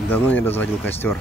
Давно не разводил костер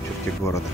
в черте города.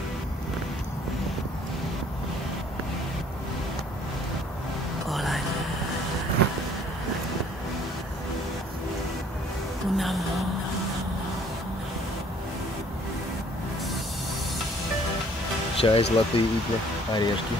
Чай, золотые игла, орешки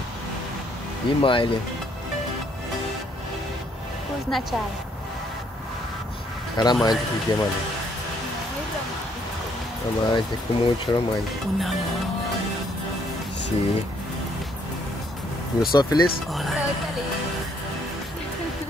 и майли. Вкусно чай. Романтики где мали. romântico, muito romântico. Sim. Eu sou feliz? Olá.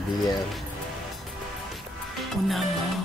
Bien. Um amor.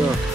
ó.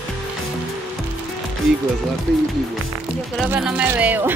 Iglas, lá tem iglas. Yo creo que no me veo.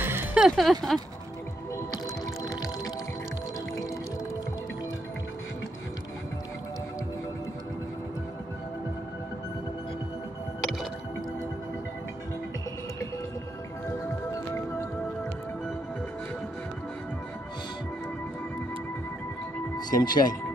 Всем чай.